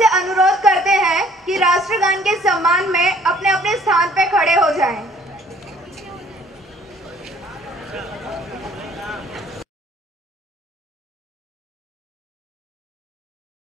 सबसे अनुरोध करते हैं कि राष्ट्रगान के सम्मान में अपने अपने स्थान पर खड़े हो जाएँ।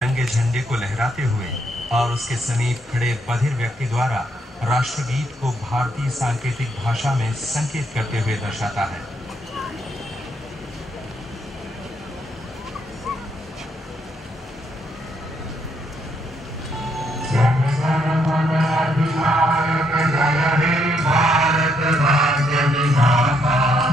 रंगे झंडे को लहराते हुए और उसके समीप खड़े बधिर व्यक्ति द्वारा राष्ट्रगीत को भारतीय सांकेतिक भाषा में संकेत करते हुए दर्शाता है